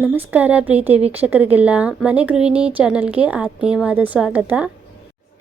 ನಮಸ್ಕಾರ ಪ್ರೀತಿ ವೀಕ್ಷಕರಿಗೆಲ್ಲ, ಮನೆ ಗೃಹಿಣಿ ಚಾನಲ್ಗೆ ಆತ್ಮೀಯವಾದ ಸ್ವಾಗತ.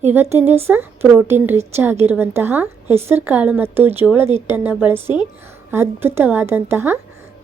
ಇವತ್ತಿನ ದಿವಸ ಪ್ರೋಟೀನ್ ರಿಚ್ ಆಗಿರುವಂತಹ ಹೆಸರು ಕಾಳು ಮತ್ತು ಜೋಳದ ಹಿಟ್ಟನ್ನು ಬಳಸಿ ಅದ್ಭುತವಾದಂತಹ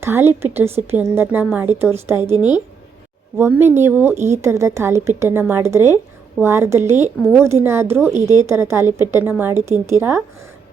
ಥಾಲಿಪಿಟ್ ರೆಸಿಪಿಯೊಂದನ್ನು ಮಾಡಿ ತೋರಿಸ್ತಾ ಇದ್ದೀನಿ. ಒಮ್ಮೆ ನೀವು ಈ ಥರದ ತಾಲಿಪಿಟ್ಟನ್ನು ಮಾಡಿದ್ರೆ ವಾರದಲ್ಲಿ ಮೂರು ದಿನ ಆದರೂ ಇದೇ ಥರ ತಾಲಿಪಿಟ್ಟನ್ನು ಮಾಡಿ ತಿಂತೀರಾ?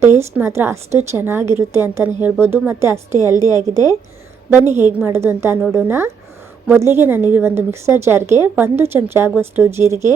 ಟೇಸ್ಟ್ ಮಾತ್ರ ಅಷ್ಟು ಚೆನ್ನಾಗಿರುತ್ತೆ ಅಂತಲೇ ಹೇಳ್ಬೋದು, ಮತ್ತು ಅಷ್ಟೇ ಹೆಲ್ದಿಯಾಗಿದೆ ಬನ್ನಿ ಹೇಗೆ ಮಾಡೋದು ಅಂತ ನೋಡೋಣ. ಮೊದಲಿಗೆ ನಾನಿಲ್ಲಿ ಒಂದು ಮಿಕ್ಸರ್ ಜಾರ್ಗೆ ಒಂದು ಚಮಚ ಆಗುವಷ್ಟು ಜೀರಿಗೆ,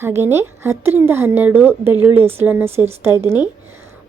ಹಾಗೆಯೇ ಹತ್ತರಿಂದ ಹನ್ನೆರಡು ಬೆಳ್ಳುಳ್ಳಿ ಹೆಸರನ್ನು ಸೇರಿಸ್ತಾ ಇದ್ದೀನಿ.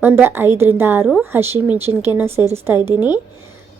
ಒಂದು ಐದರಿಂದ ಆರು ಹಸಿ ಮೆಣಸಿನ್ಕಾಯನ್ನ ಸೇರಿಸ್ತಾ ಇದ್ದೀನಿ.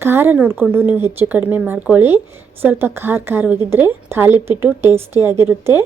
ಖಾರ ನೋಡಿಕೊಂಡು ನೀವು ಹೆಚ್ಚು ಕಡಿಮೆ ಮಾಡ್ಕೊಳ್ಳಿ. ಸ್ವಲ್ಪ ಖಾರ ಖಾರವಾಗಿದ್ದರೆ ತಾಲಿಪಿಟ್ಟು ಟೇಸ್ಟಿಯಾಗಿರುತ್ತೆ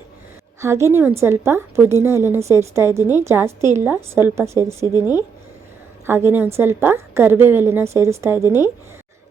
ಹಾಗೆಯೇ ಒಂದು ಸ್ವಲ್ಪ ಪುದೀನ ಎಲೆನ ಸೇರಿಸ್ತಾ ಇದ್ದೀನಿ. ಜಾಸ್ತಿ ಇಲ್ಲ, ಸ್ವಲ್ಪ ಸೇರಿಸಿದ್ದೀನಿ. ಹಾಗೆಯೇ ಒಂದು ಸ್ವಲ್ಪ ಕರಿಬೇವು ಎಲೆನ ಸೇರಿಸ್ತಾ ಇದ್ದೀನಿ.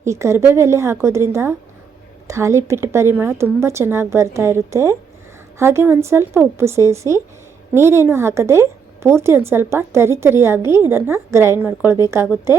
ಈ ಕರಿಬೇವು ಎಲೆ ಹಾಕೋದ್ರಿಂದ ಥಾಲಿಪಿಟ್ಟು ಪರಿಮಳ ತುಂಬ ಚೆನ್ನಾಗಿ ಬರ್ತಾ ಇರುತ್ತೆ. ಹಾಗೆ ಒಂದು ಸ್ವಲ್ಪ ಉಪ್ಪು ಸೇರಿಸಿ ನೀರೇನು ಹಾಕದೆ ಪೂರ್ತಿ ಒಂದು ಸ್ವಲ್ಪ ತರಿ ತರಿಯಾಗಿ ಇದನ್ನು ಗ್ರೈಂಡ್ ಮಾಡ್ಕೊಳ್ಬೇಕಾಗುತ್ತೆ.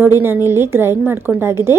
ನೋಡಿ ನಾನಿಲ್ಲಿ ಗ್ರೈಂಡ್ ಮಾಡ್ಕೊಂಡಾಗಿದೆ.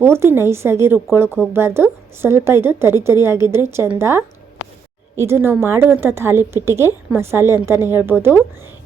ಪೂರ್ತಿ ನೈಸಾಗಿ ರುಬ್ಕೊಳ್ಳೋಕೆ ಹೋಗಬಾರ್ದು. ಸ್ವಲ್ಪ ಇದು ತರಿ ತರಿಯಾಗಿದ್ದರೆ ಚೆಂದ. ಇದು ನಾವು ಮಾಡುವಂಥ ಥಾಲಿಪಿಟ್ಟಿಗೆ ಮಸಾಲೆ ಅಂತಲೇ ಹೇಳ್ಬೋದು.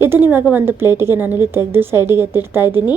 ಇದನ್ನು ಇವಾಗ ಒಂದು ಪ್ಲೇಟಿಗೆ ನಾನಿಲ್ಲಿ ತೆಗೆದು ಸೈಡಿಗೆ ಎತ್ತಿಡ್ತಾ ಇದ್ದೀನಿ.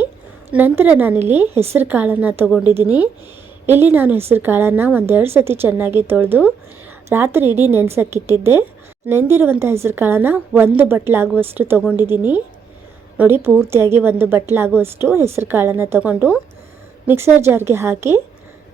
ನಂತರ ನಾನಿಲ್ಲಿ ಹೆಸರು ಕಾಳನ್ನು ತೊಗೊಂಡಿದ್ದೀನಿ. ಇಲ್ಲಿ ನಾನು ಹೆಸರು ಕಾಳನ್ನು ಒಂದೆರಡು ಸತಿ ಚೆನ್ನಾಗಿ ತೊಳೆದು ರಾತ್ರಿ ಇಡೀ ನೆನೆಸೋಕ್ಕಿಟ್ಟಿದ್ದೆ. ನೆಂದಿರುವಂಥ ಹೆಸರು ಕಾಳನ್ನು ಒಂದು ಬಟ್ಲಾಗುವಷ್ಟು ತೊಗೊಂಡಿದ್ದೀನಿ. ನೋಡಿ, ಪೂರ್ತಿಯಾಗಿ ಒಂದು ಬಟ್ಲಾಗುವಷ್ಟು ಹೆಸರು ಕಾಳನ್ನು ತೊಗೊಂಡು ಮಿಕ್ಸರ್ ಜಾರ್ಗೆ ಹಾಕಿ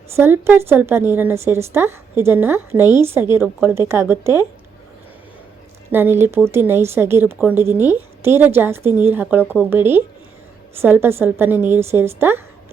ಸ್ವಲ್ಪ ಸ್ವಲ್ಪ ನೀರನ್ನು ಸೇರಿಸ್ತಾ ಇದನ್ನು ನೈಸಾಗಿ ರುಬ್ಕೊಳ್ಬೇಕಾಗುತ್ತೆ. ನಾನಿಲ್ಲಿ ಪೂರ್ತಿ ನೈಸಾಗಿ ರುಬ್ಕೊಂಡಿದ್ದೀನಿ. ತೀರಾ ಜಾಸ್ತಿ ನೀರು ಹಾಕೊಳಕ್ಕೆ ಹೋಗಬೇಡಿ. ಸ್ವಲ್ಪ ಸ್ವಲ್ಪನೇ ನೀರು ಸೇರಿಸ್ತಾ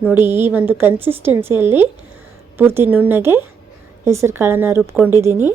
ನೋಡಿ, ಈ ಒಂದು ಕನ್ಸಿಸ್ಟೆನ್ಸಿಯಲ್ಲಿ ಪೂರ್ತಿ ನುಣ್ಣಗೆ ಹೆಸರು ಕಾಳನ್ನು ರುಬ್ಕೊಂಡಿದ್ದೀನಿ.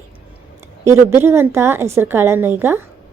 ಈ ರುಬ್ಬಿರುವಂಥ ಹೆಸರು ಕಾಳನ್ನು ಈಗ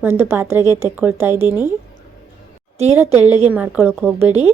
ಒಂದು ಪಾತ್ರೆಗೆ ತೆಕ್ಕೊಳ್ತಾ ಇದ್ದೀನಿ. ತೀರ ತೆಳ್ಳಗೆ ಮಾಡ್ಕೊಳ್ಳೋಕೆ ಹೋಗಬೇಡಿ.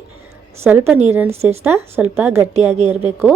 ಸ್ವಲ್ಪ ನೀರನ್ನು ಸೇರಿಸ್ತಾ ಸ್ವಲ್ಪ ಗಟ್ಟಿಯಾಗಿ ಇರಬೇಕು.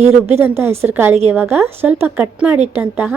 ಈ ರುಬ್ಬಿದಂಥ ಹೆಸರು ಕಾಳಿಗೆ ಇವಾಗ ಸ್ವಲ್ಪ ಕಟ್ ಮಾಡಿಟ್ಟಂತಹ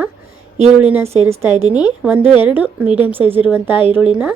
ಈರುಳ್ಳಿನ ಸೇರಿಸ್ತಾ ಇದ್ದೀನಿ. ಒಂದು, ಎರಡು ಮೀಡಿಯಮ್ ಸೈಜ್ ಇರುವಂಥ ಈರುಳ್ಳಿನ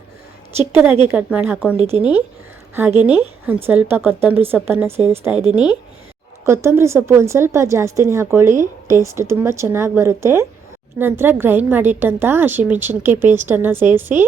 ಚಿಕ್ಕದಾಗಿ ಕಟ್ ಮಾಡಿ ಹಾಕ್ಕೊಂಡಿದ್ದೀನಿ ಹಾಗೆಯೇ ಒಂದು ಸ್ವಲ್ಪ ಕೊತ್ತಂಬರಿ ಸೊಪ್ಪನ್ನು ಸೇರಿಸ್ತಾ ಇದ್ದೀನಿ. ಕೊತ್ತಂಬರಿ ಸೊಪ್ಪು ಒಂದು ಸ್ವಲ್ಪ ಜಾಸ್ತಿನೇ ಹಾಕೊಳ್ಳಿ. ಟೇಸ್ಟ್ ತುಂಬ ಚೆನ್ನಾಗಿ ಬರುತ್ತೆ. ನಂತರ ಗ್ರೈಂಡ್ ಮಾಡಿಟ್ಟಂಥ ಹಸಿಮೆಣ್ಸಿನ್ಕಾಯಿ ಪೇಸ್ಟನ್ನು ಸೇರಿಸಿ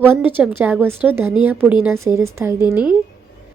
ಒಂದು ಚಮಚ ಆಗುವಷ್ಟು ಧನಿಯಾ ಪುಡಿನ ಸೇರಿಸ್ತಾ ಇದ್ದೀನಿ.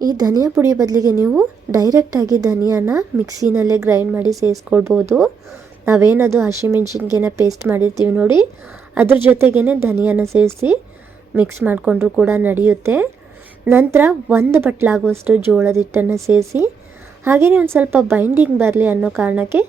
ಈ ಧನಿಯಾ ಪುಡಿ ಬದಲಿಗೆ ನೀವು ಡೈರೆಕ್ಟಾಗಿ ಧನಿಯಾನ ಮಿಕ್ಸಿನಲ್ಲೇ ಗ್ರೈಂಡ್ ಮಾಡಿ ಸೇರಿಸ್ಕೊಳ್ಬೋದು. ನಾವೇನದು ಹಸಿಮೆಣ್ಸಿನ್ಕಾಯಿನ ಪೇಸ್ಟ್ ಮಾಡಿರ್ತೀವಿ ನೋಡಿ, ಅದ್ರ ಜೊತೆಗೇ ಧನಿಯಾನ ಸೇರಿಸಿ ಮಿಕ್ಸ್ ಮಾಡಿಕೊಂಡ್ರೂ ಕೂಡ ನಡೆಯುತ್ತೆ. ನಂತರ ಒಂದು ಬಟ್ಲಾಗುವಷ್ಟು ಜೋಳದ ಹಿಟ್ಟನ್ನು ಸೇರಿಸಿ ಹಾಗೆಯೇ ಒಂದು ಸ್ವಲ್ಪ ಬೈಂಡಿಂಗ್ ಬರಲಿ ಅನ್ನೋ ಕಾರಣಕ್ಕೆ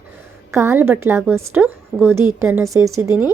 ಕಾಲು ಬಟ್ಲಾಗುವಷ್ಟು ಗೋಧಿ ಹಿಟ್ಟನ್ನು ಸೇರಿಸಿದ್ದೀನಿ.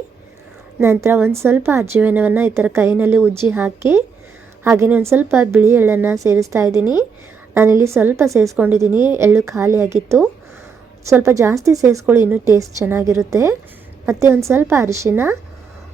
ನಂತರ ಒಂದು ಸ್ವಲ್ಪ ಅಜ್ಜಿವೆನವನ್ನು ಈ ಥರ ಕೈನಲ್ಲಿ ಉಜ್ಜಿ ಹಾಕಿ ಹಾಗೆಯೇ ಒಂದು ಸ್ವಲ್ಪ ಬಿಳಿ ಎಳ್ಳನ್ನು ಸೇರಿಸ್ತಾ ಇದ್ದೀನಿ. ನಾನಿಲ್ಲಿ ಸ್ವಲ್ಪ ಸೇರಿಸ್ಕೊಂಡಿದ್ದೀನಿ, ಎಳ್ಳು ಖಾಲಿಯಾಗಿತ್ತು ಸ್ವಲ್ಪ ಜಾಸ್ತಿ ಸೇರಿಸ್ಕೊಳ್ಳಿ, ಇನ್ನೂ ಟೇಸ್ಟ್ ಚೆನ್ನಾಗಿರುತ್ತೆ. ಮತ್ತು ಒಂದು ಸ್ವಲ್ಪ ಅರಿಶಿನ,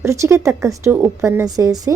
ರುಚಿಗೆ ತಕ್ಕಷ್ಟು ಉಪ್ಪನ್ನು ಸೇರಿಸಿ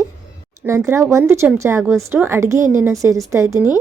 ನಂತರ ಒಂದು ಚಮಚ ಆಗುವಷ್ಟು ಅಡುಗೆ ಎಣ್ಣೆನ ಸೇರಿಸ್ತಾ ಇದ್ದೀನಿ.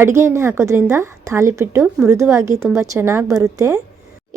ಅಡುಗೆ ಎಣ್ಣೆ ಹಾಕೋದ್ರಿಂದ ತಾಲಿಪಿಟ್ಟು ಮೃದುವಾಗಿ ತುಂಬ ಚೆನ್ನಾಗಿ ಬರುತ್ತೆ.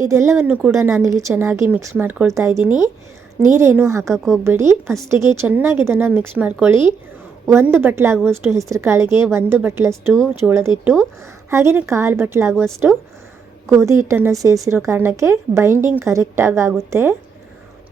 ಇದೆಲ್ಲವನ್ನು ಕೂಡ ನಾನಿಲ್ಲಿ ಚೆನ್ನಾಗಿ ಮಿಕ್ಸ್ ಮಾಡ್ಕೊಳ್ತಾ ಇದ್ದೀನಿ. ನೀರೇನು ಹಾಕೋಕ್ಕೆ ಹೋಗಬೇಡಿ. ಫಸ್ಟಿಗೆ ಚೆನ್ನಾಗಿ ಇದನ್ನು ಮಿಕ್ಸ್ ಮಾಡ್ಕೊಳ್ಳಿ. ಒಂದು ಬಟ್ಲಾಗುವಷ್ಟು ಹೆಸರು ಕಾಳಿಗೆ, ಒಂದು ಬಟ್ಲಷ್ಟು ಜೋಳದ ಹಿಟ್ಟು ಹಾಗೆಯೇ ಕಾಲು ಬಟ್ಲಾಗುವಷ್ಟು ಗೋಧಿ ಹಿಟ್ಟನ್ನು ಸೇರಿಸಿರೋ ಕಾರಣಕ್ಕೆ ಬೈಂಡಿಂಗ್ ಕರೆಕ್ಟಾಗಿ ಆಗುತ್ತೆ.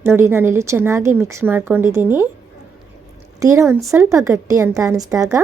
ನೋಡಿ, ನಾನಿಲ್ಲಿ ಚೆನ್ನಾಗಿ ಮಿಕ್ಸ್ ಮಾಡ್ಕೊಂಡಿದ್ದೀನಿ. ತೀರಾ ಒಂದು ಸ್ವಲ್ಪ ಗಟ್ಟಿ ಅಂತ ಅನ್ನಿಸ್ದಾಗ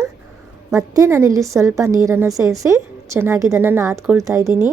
ಮತ್ತೆ ನಾನಿಲ್ಲಿ ಸ್ವಲ್ಪ ನೀರನ್ನು ಸೇರಿಸಿ ಚೆನ್ನಾಗಿ ಇದನ್ನು ನಾದ್ಕೊಳ್ತಾ ಇದ್ದೀನಿ.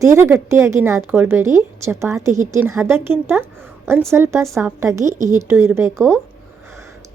ತೀರ ಗಟ್ಟಿಯಾಗಿ ನಾದ್ಕೊಳ್ಬೇಡಿ. ಚಪಾತಿ ಹಿಟ್ಟಿನ ಹದಕ್ಕಿಂತ ಒಂದು ಸ್ವಲ್ಪ ಸಾಫ್ಟಾಗಿ ಈ ಹಿಟ್ಟು ಇರಬೇಕು.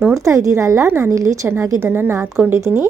ನೋಡ್ತಾ ಇದ್ದೀರಲ್ಲ ನಾನಿಲ್ಲಿ ಚೆನ್ನಾಗಿ ಇದನ್ನು ನಾದ್ಕೊಂಡಿದ್ದೀನಿ.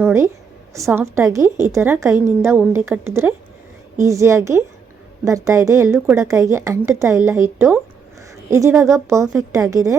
ನೋಡಿ, ಸಾಫ್ಟಾಗಿ ಈ ಥರ ಕೈನಿಂದ ಉಂಡೆ ಕಟ್ಟಿದ್ರೆ ಈಸಿಯಾಗಿ ಇದೆ. ಎಲ್ಲೂ ಕೂಡ ಕೈಗೆ ಅಂಟುತ್ತಾ ಇಲ್ಲ ಹಿಟ್ಟು. ಇದಿವಾಗ ಪರ್ಫೆಕ್ಟ್ ಆಗಿದೆ.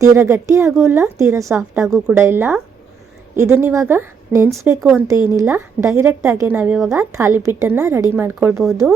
ತೀರ ಗಟ್ಟಿಯಾಗೂ ಇಲ್ಲ ತೀರ ಸಾಫ್ಟಾಗೂ ಕೂಡ ಇಲ್ಲ. ಇದನ್ನಿವಾಗ ನೆನೆಸ್ಬೇಕು ಅಂತ ಏನಿಲ್ಲ. ಡೈರೆಕ್ಟಾಗಿ ನಾವಿವಾಗ ತಾಲಿಪಿಟ್ಟನ್ನು ರೆಡಿ ಮಾಡ್ಕೊಳ್ಬೋದು.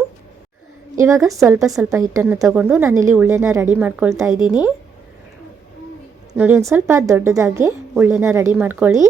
ಇವಾಗ ಸ್ವಲ್ಪ ಸ್ವಲ್ಪ ಹಿಟ್ಟನ್ನು ತಗೊಂಡು ನಾನಿಲ್ಲಿ ಉಳ್ಳೆನ ರೆಡಿ ಮಾಡ್ಕೊಳ್ತಾ ಇದ್ದೀನಿ. ನೋಡಿ, ಒಂದು ಸ್ವಲ್ಪ ದೊಡ್ಡದಾಗಿ ಉಳ್ಳೆನ ರೆಡಿ ಮಾಡ್ಕೊಳ್ಳಿ.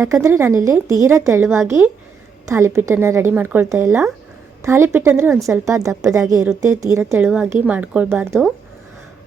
ಯಾಕಂದರೆ ನಾನಿಲ್ಲಿ ತೀರಾ ತೆಳುವಾಗಿ ತಾಲಿಪಿಟ್ಟನ್ನು ರೆಡಿ ಮಾಡ್ಕೊಳ್ತಾ ಇಲ್ಲ. ಥಾಲಿಪಿಟ್ಟು ಅಂದರೆ ಒಂದು ಸ್ವಲ್ಪ ದಪ್ಪದಾಗೆ ಇರುತ್ತೆ, ತೀರ ತೆಳುವಾಗಿ ಮಾಡ್ಕೊಳ್ಬಾರ್ದು.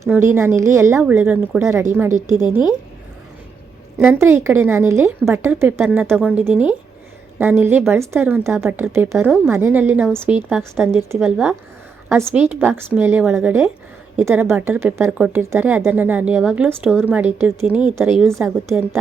ನೋಡಿ, ನಾನಿಲ್ಲಿ ಎಲ್ಲ ಉಳ್ಳೆಗಳನ್ನು ಕೂಡ ರೆಡಿ ಮಾಡಿ ಇಟ್ಟಿದ್ದೀನಿ ನಂತರ ಈ ಕಡೆ ನಾನಿಲ್ಲಿ ಬಟರ್ ಪೇಪರ್ನ ತೊಗೊಂಡಿದ್ದೀನಿ. ನಾನಿಲ್ಲಿ ಬಳಸ್ತಾ ಇರುವಂಥ ಬಟರ್ ಪೇಪರು ಮನೆಯಲ್ಲಿ ನಾವು ಸ್ವೀಟ್ ಬಾಕ್ಸ್ ತಂದಿರ್ತೀವಲ್ವ? ಆ ಸ್ವೀಟ್ ಬಾಕ್ಸ್ ಮೇಲೆ ಒಳಗಡೆ ಈ ಥರ ಬಟರ್ ಪೇಪರ್ ಕೊಟ್ಟಿರ್ತಾರೆ. ಅದನ್ನು ನಾನು ಯಾವಾಗಲೂ ಸ್ಟೋರ್ ಮಾಡಿ ಇಟ್ಟಿರ್ತೀನಿ ಈ ಥರ ಯೂಸ್ ಆಗುತ್ತೆ ಅಂತ.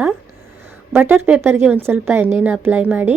ಬಟರ್ ಪೇಪರ್ಗೆ ಒಂದು ಸ್ವಲ್ಪ ಎಣ್ಣೆನ ಅಪ್ಲೈ ಮಾಡಿ,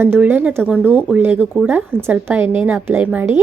ಒಂದು ಉಳ್ಳೆನ ತಗೊಂಡು ಉಳ್ಳೆಗೂ ಕೂಡ ಒಂದು ಸ್ವಲ್ಪ ಎಣ್ಣೆನ ಅಪ್ಲೈ ಮಾಡಿ,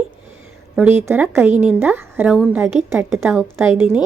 ನೋಡಿ ಈ ಥರ ಕೈಯಿಂದ ರೌಂಡಾಗಿ ತಟ್ಟುತ್ತಾ ಹೋಗ್ತಾ ಇದ್ದೀನಿ.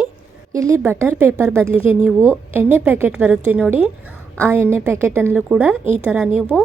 ಇಲ್ಲಿ ಬಟರ್ ಪೇಪರ್ ಬದಲಿಗೆ ನೀವು ಎಣ್ಣೆ ಪ್ಯಾಕೆಟ್ ಬರುತ್ತೆ ನೋಡಿ. ಆ ಎಣ್ಣೆ ಪ್ಯಾಕೆಟಲ್ಲೂ ಕೂಡ ಈ ಥರ ನೀವು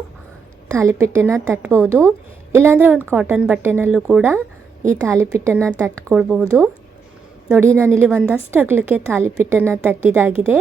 ತಾಲಿಪಿಟ್ಟನ್ನು ತಟ್ಬೋದು. ಇಲ್ಲಾಂದರೆ ಒಂದು ಕಾಟನ್ ಬಟ್ಟೆನಲ್ಲೂ ಕೂಡ ಈ ತಾಲಿಪಿಟ್ಟನ್ನು ತಟ್ಕೊಳ್ಬಹುದು. ನೋಡಿ, ನಾನಿಲ್ಲಿ ಒಂದಷ್ಟು ಅಗಲಕ್ಕೆ ತಾಲಿಪಿಟ್ಟನ್ನು ತಟ್ಟಿದಾಗಿದೆ.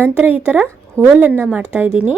ನಂತರ ಈ ಥರ ಹೋಲನ್ನು ಮಾಡ್ತಾಯಿದ್ದೀನಿ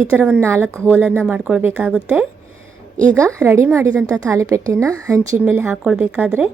ಈ ಥರ ಒಂದು ನಾಲ್ಕು ಹೋಲನ್ನು ಮಾಡ್ಕೊಳ್ಬೇಕಾಗುತ್ತೆ. ಈಗ ರೆಡಿ ಮಾಡಿದಂಥ ತಾಲಿಪೆಟ್ಟೆನ ಹಂಚಿನ ಮೇಲೆ ಹಾಕ್ಕೊಳ್ಬೇಕಾದ್ರೆ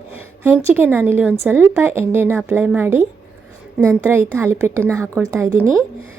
ಹೆಂಚಿಗೆ ನಾನಿಲ್ಲಿ ಒಂದು ಸ್ವಲ್ಪ ಎಣ್ಣೆನ ಅಪ್ಲೈ ಮಾಡಿ ನಂತರ ಈ ತಾಲಿಪೆಟ್ಟನ್ನು ಹಾಕ್ಕೊಳ್ತಾ ಇದ್ದೀನಿ.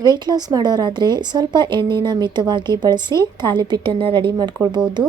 ವೆಯ್ಟ್ ಲಾಸ್ ಮಾಡೋರಾದರೆ ಸ್ವಲ್ಪ ಎಣ್ಣೆನ ಮಿತವಾಗಿ ಬಳಸಿ ತಾಲಿಪಿಟ್ಟನ್ನು ರೆಡಿ ಮಾಡ್ಕೊಳ್ಬೋದು.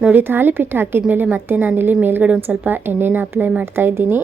ನೋಡಿ, ತಾಲಿಪಿಟ್ಟು ಹಾಕಿದ ಮತ್ತೆ ನಾನಿಲ್ಲಿ ಮೇಲ್ಗಡೆ ಒಂದು ಸ್ವಲ್ಪ ಎಣ್ಣೆನ ಅಪ್ಲೈ ಮಾಡ್ತಾ ಇದ್ದೀನಿ.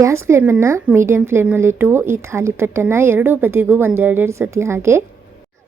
ಗ್ಯಾಸ್ ಫ್ಲೇಮನ್ನು ಮೀಡಿಯಮ್ ಫ್ಲೇಮ್ನಲ್ಲಿಟ್ಟು ಈ ತಾಲಿಪಟ್ಟನ್ನು ಎರಡೂ ಬದಿಗೂ ಒಂದೆರಡೆರಡು ಸತಿ ಹಾಗೆ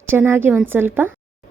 ಚೆನ್ನಾಗಿ ಒಂದು ಸ್ವಲ್ಪ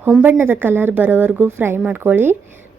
ಹೊಂಬಣ್ಣದ ಕಲರ್ ಬರೋವರೆಗೂ ಫ್ರೈ ಮಾಡ್ಕೊಳ್ಳಿ.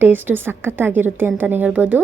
ಟೇಸ್ಟು ಸಖತ್ತಾಗಿರುತ್ತೆ ಅಂತಲೇ ಹೇಳ್ಬೋದು.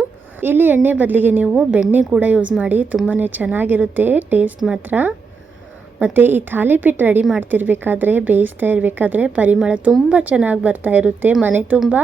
ಇಲ್ಲಿ ಎಣ್ಣೆ ಬದಲಿಗೆ ನೀವು ಬೆಣ್ಣೆ ಕೂಡ ಯೂಸ್ ಮಾಡಿ ತುಂಬಾ ಚೆನ್ನಾಗಿರುತ್ತೆ ಟೇಸ್ಟ್ ಮಾತ್ರ. ಮತ್ತು ಈ ತಾಲಿಪಿಟ್ಟು ರೆಡಿ ಮಾಡ್ತಿರ್ಬೇಕಾದ್ರೆ, ಬೇಯಿಸ್ತಾ ಇರಬೇಕಾದ್ರೆ ಪರಿಮಳ ತುಂಬ ಚೆನ್ನಾಗಿ ಬರ್ತಾ ಇರುತ್ತೆ. ಮನೆ ತುಂಬ,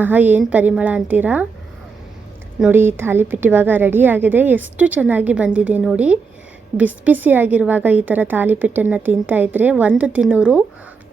ಆಹಾ, ಏನು ಪರಿಮಳ ಅಂತೀರಾ? ನೋಡಿ, ಈ ತಾಲಿಪಿಟ್ಟು ಇವಾಗ ರೆಡಿ ಆಗಿದೆ. ಎಷ್ಟು ಚೆನ್ನಾಗಿ ಬಂದಿದೆ ನೋಡಿ. ಬಿಸಿ ಬಿಸಿಯಾಗಿರುವಾಗ ಈ ಥರ ತಾಲಿಪಿಟ್ಟನ್ನು ತಿಂತಾಯಿದ್ರೆ ಒಂದು ತಿನ್ನೋರು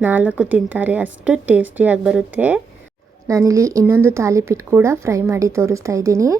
ನಾಲ್ಕು ತಿಂತಾರೆ. ಅಷ್ಟು ಟೇಸ್ಟಿಯಾಗಿ ಬರುತ್ತೆ. ನಾನಿಲ್ಲಿ ಇನ್ನೊಂದು ತಾಲಿಪಿಟ್ಟು ಕೂಡ ಫ್ರೈ ಮಾಡಿ ತೋರಿಸ್ತಾ ಇದ್ದೀನಿ.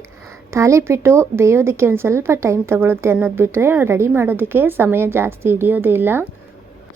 ತಾಲಿಪಿಟ್ಟು ಬೇಯೋದಕ್ಕೆ ಒಂದು ಸ್ವಲ್ಪ ಟೈಮ್ ತಗೊಳುತ್ತೆ ಅನ್ನೋದು ಬಿಟ್ಟರೆ ರೆಡಿ ಮಾಡೋದಕ್ಕೆ ಸಮಯ ಜಾಸ್ತಿ ಹಿಡಿಯೋದೇ ಇಲ್ಲ.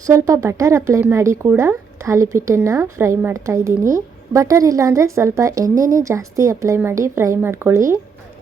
ಸ್ವಲ್ಪ ಬಟರ್ ಅಪ್ಲೈ ಮಾಡಿ ಕೂಡ ತಾಲಿಪಿಟ್ಟನ್ನು ಫ್ರೈ ಮಾಡ್ತಾ ಇದ್ದೀನಿ. ಬಟರ್ ಇಲ್ಲಾಂದರೆ ಸ್ವಲ್ಪ ಎಣ್ಣೆನೇ ಜಾಸ್ತಿ ಅಪ್ಲೈ ಮಾಡಿ ಫ್ರೈ ಮಾಡ್ಕೊಳ್ಳಿ.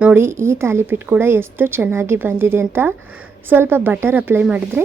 ನೋಡಿ, ಈ ತಾಲಿಪಿಟ್ಟು ಕೂಡ ಎಷ್ಟು ಚೆನ್ನಾಗಿ ಬಂದಿದೆ ಅಂತ. ಸ್ವಲ್ಪ ಬಟರ್ ಅಪ್ಲೈ ಮಾಡಿದ್ರೆ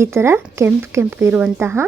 ಈ ಥರ ಕೆಂಪು ಕೆಂಪು ಇರುವಂತಹ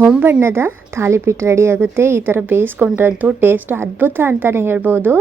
ಹೊಂಬಣ್ಣದ ಥಾಲಿಪಿಟ್ಟು ರೆಡಿ ಆಗುತ್ತೆ. ಈ ಥರ ಬೇಯಿಸ್ಕೊಂಡ್ರಂತೂ ಟೇಸ್ಟ್ ಅದ್ಭುತ ಅಂತಲೇ ಹೇಳ್ಬೋದು.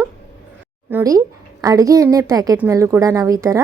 ನೋಡಿ, ಅಡುಗೆ ಎಣ್ಣೆ ಪ್ಯಾಕೆಟ್ ಮೇಲೂ ಕೂಡ ನಾವು ಈ ಥರ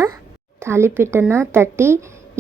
ತಾಲಿಪಿಟ್ಟನ್ನು ತಟ್ಟಿ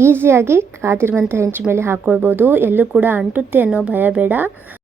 ಈಸಿಯಾಗಿ ಕಾದಿರುವಂಥ ಹೆಂಚು ಮೇಲೆ ಹಾಕ್ಕೊಳ್ಬೋದು ಎಲ್ಲೂ ಕೂಡ ಅಂಟುತ್ತೆ ಅನ್ನೋ ಭಯ ಬೇಡ.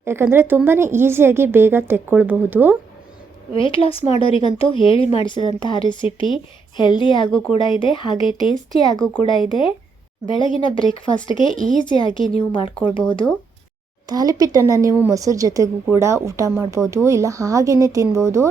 ಯಾಕಂದರೆ ತುಂಬಾ ಈಸಿಯಾಗಿ ಬೇಗ ತೆಕ್ಕೊಳ್ಬಹುದು. ವೆಯ್ಟ್ ಲಾಸ್ ಮಾಡೋರಿಗಂತೂ ಹೇಳಿ ಮಾಡಿಸಿದಂತಹ ರೆಸಿಪಿ ಹೆಲ್ದಿಯಾಗೂ ಕೂಡ ಇದೆ, ಹಾಗೆ ಟೇಸ್ಟಿಯಾಗೂ ಕೂಡ ಇದೆ. ಬೆಳಗಿನ ಬ್ರೇಕ್ಫಾಸ್ಟ್ಗೆ ಈಸಿಯಾಗಿ ನೀವು ಮಾಡ್ಕೊಳ್ಬಹುದು. ತಾಲಿಪಿಟ್ಟನ್ನು ನೀವು ಮೊಸರು ಜೊತೆಗೂ ಕೂಡ ಊಟ ಮಾಡ್ಬೋದು, ಇಲ್ಲ ಹಾಗೆಯೇ ತಿನ್ಬೋದು.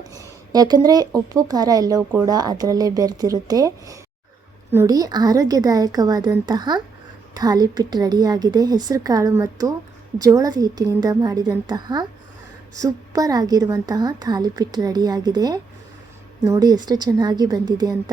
ಯಾಕಂದರೆ ಉಪ್ಪು, ಖಾರ ಎಲ್ಲವೂ ಕೂಡ ಅದರಲ್ಲೇ ಬೆರೆತಿರುತ್ತೆ ನೋಡಿ, ಆರೋಗ್ಯದಾಯಕವಾದಂತಹ ತಾಲಿಪಿಟ್ಟು ರೆಡಿಯಾಗಿದೆ. ಹೆಸರು ಕಾಳು ಮತ್ತು ಜೋಳದ ಹಿಟ್ಟಿನಿಂದ ಮಾಡಿದಂತಹ ಸೂಪರ್ ಆಗಿರುವಂತಹ ತಾಲಿಪಿಟ್ಟು ರೆಡಿಯಾಗಿದೆ. ನೋಡಿ, ಎಷ್ಟು ಚೆನ್ನಾಗಿ ಬಂದಿದೆ ಅಂತ.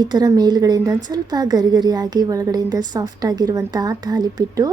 ಈ ಥರ ಮೇಲುಗಡೆಯಿಂದ ಸ್ವಲ್ಪ ಗರಿಗರಿಯಾಗಿ ಒಳಗಡೆಯಿಂದ ಸಾಫ್ಟ್ ಆಗಿರುವಂತಹ ತಾಲಿಪಿಟ್ಟು.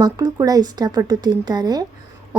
ಮಕ್ಕಳು ಕೂಡ ಇಷ್ಟಪಟ್ಟು ತಿಂತಾರೆ.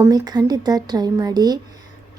ಒಮ್ಮೆ ಖಂಡಿತ ಟ್ರೈ ಮಾಡಿ.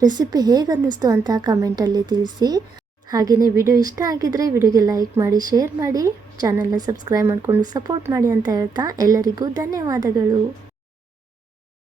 ರೆಸಿಪಿ ಹೇಗೆ ಅನ್ನಿಸ್ತು ಅಂತ ಕಮೆಂಟಲ್ಲಿ ತಿಳಿಸಿ. ಹಾಗೆಯೇ ವಿಡಿಯೋ ಇಷ್ಟ ಆಗಿದ್ದರೆ ವಿಡಿಯೋಗೆ ಲೈಕ್ ಮಾಡಿ ಶೇರ್ ಮಾಡಿ. ಚಾನಲ್ನ ಸಬ್ಸ್ಕ್ರೈಬ್ ಮಾಡಿಕೊಂಡು ಸಪೋರ್ಟ್ ಮಾಡಿ ಅಂತ ಹೇಳ್ತಾ ಎಲ್ಲರಿಗೂ ಧನ್ಯವಾದಗಳು.